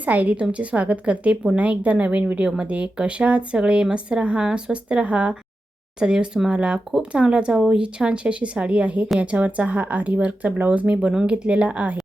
सायली तुमचे स्वागत करते. पुन्हा एकदा नवीन व्हिडिओमध्ये. कशा सगळे? मस्त राहा स्वस्त राहा. आजचा दिवस तुम्हाला खूप चांगला जावो. ही छानशी अशी साडी आहे. याच्यावरचा हा आरीवर्कचा ब्लाऊज मी बनवून घेतलेला आहे.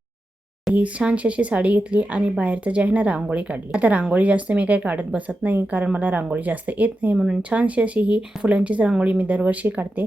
ही छानशी अशी साडी घेतली आणि बाहेरचं जे आहे ना रांगोळी काढली. आता रांगोळी जास्त मी काही काढत बसत नाही कारण मला रांगोळी जास्त येत नाही म्हणून छानशी अशी ही फुलांचीच रांगोळी मी दरवर्षी काढते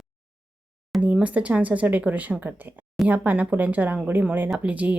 आणि मस्त छानसं असं डेकोरेशन करते. ह्या पाना फुलांच्या रांगोळीमुळे आपली जी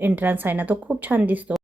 एंट्रन्स आहे ना तो खूप छान दिसतो.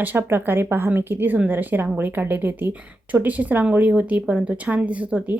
अशा प्रकारे पहा मी किती सुंदर अशी रांगोळी काढलेली होती. छोटीशीच रांगोळी होती परंतु छान दिसत होती.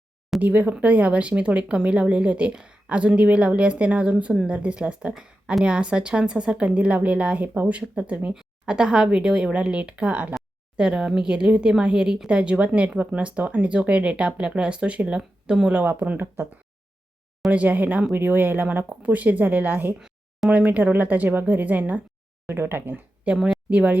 दिवे फक्त यावर्षी मी थोडे कमी लावलेले होते. अजून दिवे लावले असते ना अजून सुंदर दिसला असतं. आणि असा छानसा असा कंदील लावलेला आहे पाहू शकता तुम्ही. आता हा व्हिडिओ एवढा लेट का आला? तर मी गेले होते माहेरी. तर अजिबात नेटवर्क नसतो आणि जो काही डेटा आपल्याकडे असतो शिल्लक तो मुलं वापरून टाकतात. त्यामुळे जे आहे ना व्हिडिओ यायला मला खूप उशीर झालेला आहे. त्यामुळे मी ठरवलं आता जेव्हा घरी जाईन ना व्हिडिओ टाकेन. त्यामुळे दिवाळी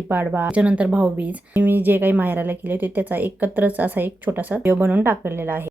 पाडवा त्याच्यानंतर भाऊबीज. मी जे काही माहेराला केले होते त्याचा एकत्रच असा एक छोटासा व्हिडिओ बनवून टाकलेला आहे.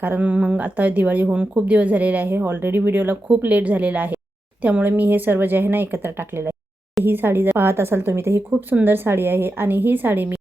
कारण मग आता दिवाळी होऊन खूप दिवस झालेले आहे. ऑलरेडी व्हिडिओला खूप लेट झालेला आहे. त्यामुळे मी हे सर्व जे आहे ना एकत्र टाकलेलं आहे. ही साडी जर पाहत असाल तुम्ही तर ही खूप सुंदर साडी आहे. आणि ही साडी मी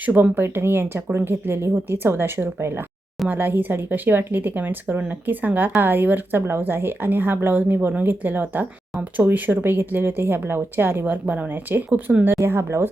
शुभम पैठणी यांच्याकडून घेतलेली होती चौदाशे रुपयाला. तुम्हाला ही साडी कशी वाटली ते कमेंट्स करून नक्की सांगा. हा आरीवर्कचा ब्लाऊज आहे आणि हा ब्लाऊज मी बनवून घेतलेला होता. चोवीसशे रुपये घेतलेले होते ह्या ब्लाऊजचे आरीवर्क बनवण्याचे. खूप सुंदर आहे हा ब्लाऊज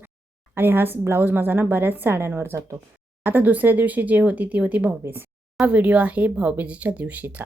आणि हा ब्लाऊज माझा ना बऱ्याच साड्यांवर जातो. आता दुसऱ्या दिवशी जी होती ती होती भाऊबीज. हा व्हिडिओ आहे भाऊबीजीच्या दिवशीचा.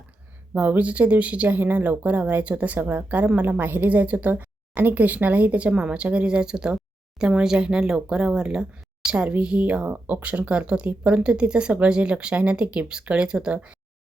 भाऊबीजीच्या दिवशी जे आहे ना लवकर आवरायचं होतं सगळं. कारण मला माहेरी जायचं होतं आणि कृष्णालाही त्याच्या मामाच्या घरी जायचं होतं. त्यामुळे जे आहे ना लवकर आवरलं. शार्वी ही ऑप्शन करत होती. परंतु तिचं सगळं जे लक्ष आहे ना ते गिफ्ट्सकडेच होतं.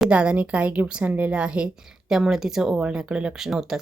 की दादानी काय गिफ्ट्स आणलेलं आहे त्यामुळे तिचं ओवाळण्याकडे लक्ष नव्हतंच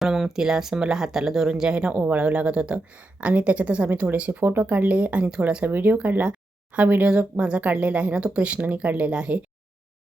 त्यामुळे मग तिला असं मला हाताला धरून जे आहे ना ओवाळावं लागत होतं. आणि त्याच्यातच आम्ही थोडेसे फोटो काढले आणि थोडासा व्हिडिओ काढला. हा व्हिडिओ जो माझा काढलेला आहे ना तो कृष्णाने काढलेला आहे.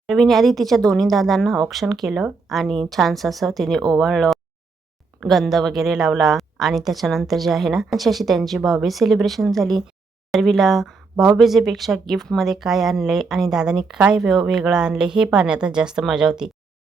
रवीने आधी तिच्या दोन्ही दादांना ऑप्शन केलं आणि छानसं असं तिने ओवाळलं गंध वगैरे लावला आणि त्याच्यानंतर जे आहे ना अशी अशी त्यांची भाऊबीज सेलिब्रेशन झाली. सर्वीला भाऊबीजेपेक्षा गिफ्टमध्ये काय आणले आणि दादानी काय वे वेगळं आणले हे पाहण्यातच जास्त मजा होती.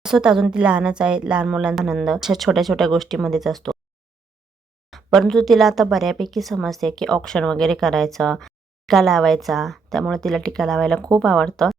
असोत अजून ती लहानच आहे लहान मुलांचा आनंद अशा छोट्या छोट्या गोष्टीमध्येच असतो. परंतु तिला आता बऱ्यापैकी समजते की ऑप्शन वगैरे करायचं टीका लावायचा त्यामुळे तिला टीका लावायला खूप आवडतं.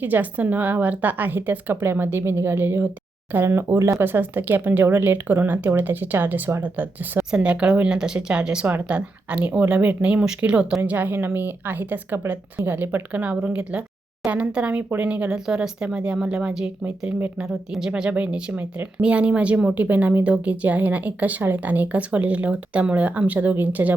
काहीही जास्त न आवरता आहे त्याच कपड्यामध्ये मी निघालेले होते. कारण ओला कसं असतं की आपण जेवढं लेट करू ना तेवढे त्याचे चार्जेस वाढतात. जसं संध्याकाळ होईल ना तसे चार्जेस वाढतात. आणि ओला भेटणंही मुश्किल होतं. म्हणजे आहे ना मी आहे त्याच कपड्यात निघाले पटकन आवरून घेतलं. त्यानंतर आम्ही पुढे निघालो तर रस्त्यामध्ये आम्हाला माझी एक मैत्रीण भेटणार होती. म्हणजे माझ्या बहिणीची मैत्रीण. मी आणि माझी मोठी बहीण आम्ही दोघी जी आहे ना एकाच शाळेत आणि एकाच कॉलेजला होतो. त्यामुळे आमच्या दोघींच्या ज्या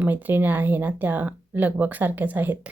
मैत्रिणी आहे ना त्या लगभग सारख्याच आहेत.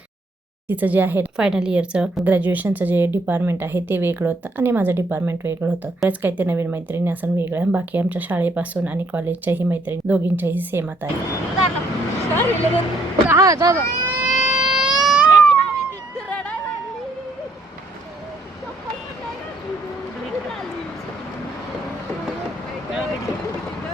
तिचं जे आहे फायनल इयरचं ग्रॅज्युएशनचं जे डिपार्टमेंट आहे ते वेगळं होतं आणि माझं डिपार्टमेंट वेगळं होतं. बरेच काही ते नवीन मैत्रिणी असं वेगळं बाकी आमच्या शाळेपासून आणि कॉलेजच्याही मैत्रिणी दोघींच्याही सेमत आहे.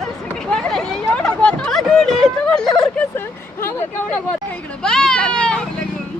एवढा गोतावळा घेऊन यायचं म्हणल्यावर कसं? हा बघ केवढा गोता इकडं बाय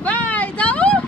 बाय जाऊ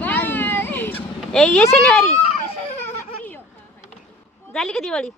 बाय ए ये शनिवारी. झाली का दिवाळी?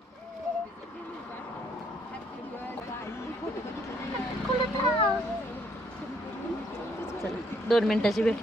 चला दोन मिनिटाची भेट.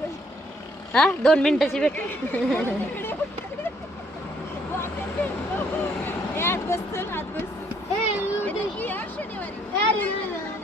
हा दोन मिनिटाची भेट.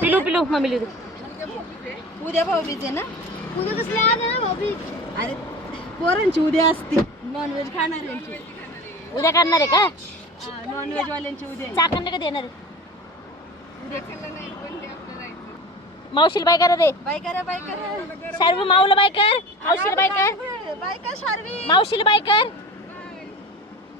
पिलू पिलू मम्मी लिहू उद्या भाऊबीज आहे ना? उद्या कसले अरे पोरांची उद्या असते. नॉनव्हेज खाणाऱ्यांची उद्या करणार आहे का? नॉनव्हेज वाल्यांची उद्या. चाकण कधी येणार आहे आपलं जायचं. मावशीला बाय करा रे बाय करा बाय करा. शार्वी माऊला बाय कर. मावशीला बाय कर. बाय का शार्वी. मावशीला बाय कर.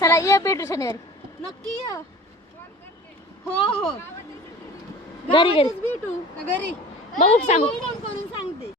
चला ये भेटू शनिवारी. नक्की या. हो हो. घरी घरी. गावातच भेटू. का घरी बघू सांगू फोन करून सांगते.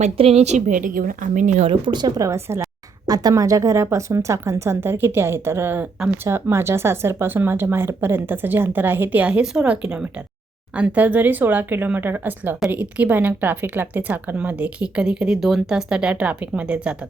मैत्रिणीची भेट घेऊन आम्ही निघालो पुढच्या प्रवासाला. आता माझ्या घरापासून चाकांचं अंतर किती आहे? तर आमच्या माझ्या सासरपासून माझ्या माहेरपर्यंतचं जे अंतर आहे ते आहे सोळा किलोमीटर. अंतर जरी सोळा किलोमीटर असलं तरी इतकी भयानक ट्रॅफिक लागते चाकणमध्ये की कधी कधी दोन तास तर त्या ट्रॅफिकमध्येच जातात.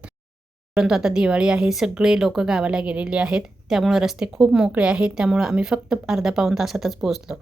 परंतु आता दिवाळी आहे सगळे लोक गावाला गेलेली आहेत त्यामुळे रस्ते खूप मोकळे आहेत त्यामुळं आम्ही फक्त अर्धा पाऊण तासातच पोहोचलो.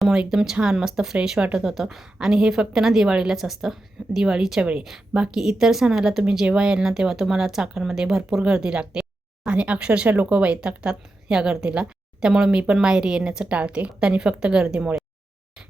त्यामुळे एकदम छान मस्त फ्रेश वाटत होतं. आणि हे फक्त ना दिवाळीलाच असतं दिवाळीच्या वेळी. बाकी इतर सणाला तुम्ही जेव्हा याल ना तेव्हा तुम्हाला चाकणमध्ये भरपूर गर्दी लागते. आणि अक्षरशः लोक वैतागतात या गर्दीला. त्यामुळे मी पण माहेरी येण्याचं टाळते आणि फक्त गर्दीमुळे.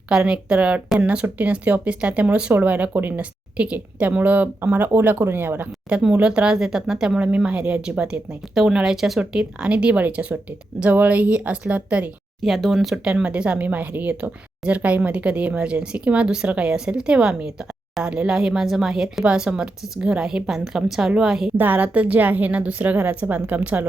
कारण एकतर त्यांना सुट्टी नसते ऑफिसला त्यामुळे सोडवायला कोणी नसते. ठीक आहे त्यामुळं आम्हाला ओला करून यावं लागतं. त्यात मुलं त्रास देतात ना त्यामुळे मी माहेरी अजिबात येत नाही. तर उन्हाळ्याच्या सुट्टीत आणि दिवाळीच्या सुट्टीत. जवळही असलं तरी. या दोन सुट्ट्यांमध्येच आम्ही माहेरी येतो. जर काही मध्ये कधी इमर्जन्सी किंवा दुसरं काही असेल तेव्हा आम्ही येतो. आलेलं आहे माझं माहेर. समोरच घर आहे. बांधकाम चालू आहे. दारातच जे आहे ना दुसरं घराचं बांधकाम चालू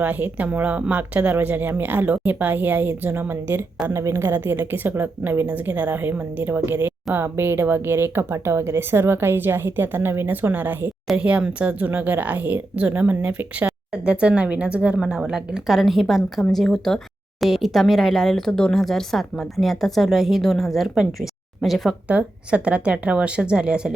आहे. त्यामुळं मागच्या दरवाजाने आम्ही आलो. हे पहा हे आहे जुनं मंदिर. नवीन घरात गेलं की सगळं नवीनच घेणार आहे. मंदिर वगैरे बेड वगैरे कपाट वगैरे सर्व काही जे आहे ते आता नवीनच होणार आहे. तर हे आमचं जुनं घर आहे. जुनं म्हणण्यापेक्षा सध्याचं नवीनच घर म्हणावं लागेल. कारण हे बांधकाम जे होतं ते इथं मी राहायला आलेलो होतो दोन हजार सातमध्ये आणि आता चालू आहे ही दोन हजार पंचवीस. म्हणजे फक्त सतरा ते अठरा वर्षच झाले असेल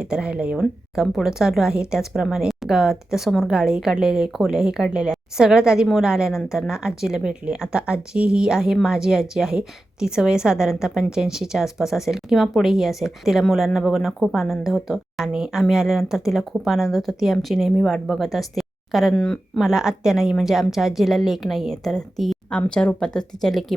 इथं राहायला येऊन. काम पुढं चालू आहे. त्याचप्रमाणे ग- तिथं समोर गाळी काढलेले खोल्याही काढलेल्या सगळ्यात आधी मुलं आल्यानंतर ना आजीला भेटली. आता आजी ही आहे माझी आजी आहे. तिचं वय साधारणतः पंच्याऐंशीच्या आसपास असेल किंवा पुढेही असेल. तिला मुलांना बघून खूप आनंद होतो. आणि आम्ही आल्यानंतर तिला खूप आनंद होतो. ती आमची नेहमी वाट बघत असते. कारण मला आत्या नाही म्हणजे आमच्या आजीला लेख नाही आहे तर ती आमच्या रूपातच तिच्या लेखी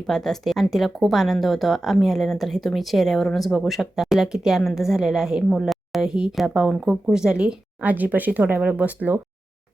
पाहत असते आणि तिला खूप आनंद होतो. आम्ही आल्यानंतर हे तुम्ही चेहऱ्यावरूनच बघू शकता. तिला किती आनंद झालेला आहे. मुलं ही तिला पाहून खूप खुश झाली. आजीपाशी थोड्या वेळ बसलो.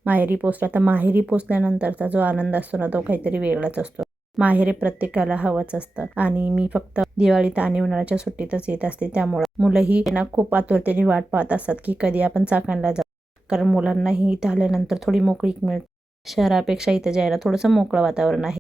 माहेरी पोचलो आता माहेरी पोचल्यानंतरचा जो आनंद असतो ना तो काहीतरी वेगळाच असतो. माहेरी प्रत्येकाला हवंच असतं. आणि मी फक्त दिवाळीत आणि उन्हाळ्याच्या सुट्टीतच येत असते. त्यामुळं मुलंही त्यांना खूप आतुरतेने वाट पाहत असतात की कधी आपण चाकणला जाऊ. कारण मुलांनाही इथं आल्यानंतर थोडी मोकळीक मिळते. शहरापेक्षा इथं जायला थोडंसं मोकळं वातावरण आहे.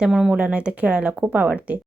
त्यामुळे मुलांना इथं खेळायला खूप आवडते.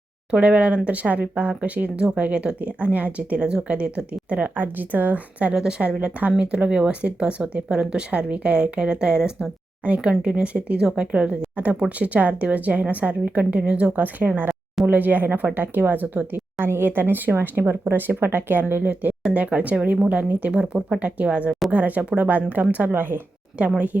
थोड्या वेळानंतर शार्वी पहा कशी झोका घेत होती आणि आजी तिला झोका देत होती. तर आजीचं चालू होतं शार्वीला थांब मी तुला व्यवस्थित बसवते. परंतु शार्वी काय ऐकायला तयारच नव्हती आणि कंटिन्युअसली ती झोका खेळत होती. आता पुढचे चार दिवस जे आहे ना शार्वी कंटिन्युअस झोकाच खेळणार. मुलं जी आहे ना फटाके वाजत होती आणि येताना शिवाशने भरपूर असे फटाके आणलेले होते. संध्याकाळच्या वेळी मुलांनी ते भरपूर फटाके वाजवले. घराच्या पुढे बांधकाम चालू आहे. त्यामुळे ही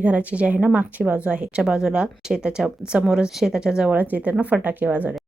घराची जी आहे ना मागची बाजू आहे त्या बाजूला शेताच्या समोरच शेताच्या जवळच तिथे ना फटाके वाजवले.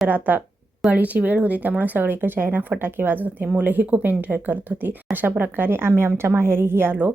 तर आता दिवाळीची वेळ होती त्यामुळे सगळीकडे आहे ना फटाके वाजत होते मुलंही खूप एन्जॉय करत होती. अशा प्रकारे आम्ही आमच्या माहेरीही आलो.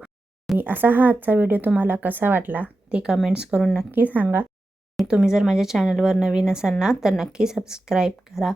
आणि असा हा आजचा व्हिडिओ तुम्हाला कसा वाटला ते कमेंट्स करून नक्की सांगा. आणि तुम्ही जर माझ्या चॅनलवर नवीन असाल ना तर नक्की सबस्क्राईब करा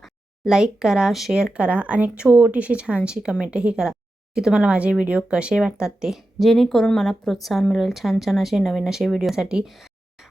लाईक करा शेअर करा आणि एक छोटीशी छानशी कमेंटही करा. की तुम्हाला माझे व्हिडिओ कसे वाटतात ते. जेणेकरून मला प्रोत्साहन मिळेल छान छान असे नवीन असे व्हिडिओसाठी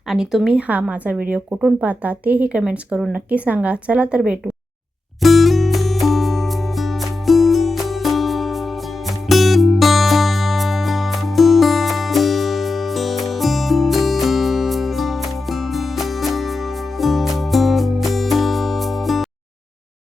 आणि तुम्ही हा माझा व्हिडिओ कुठून पाहता तेही कमेंट्स करून नक्की सांगा. चला तर भेटू.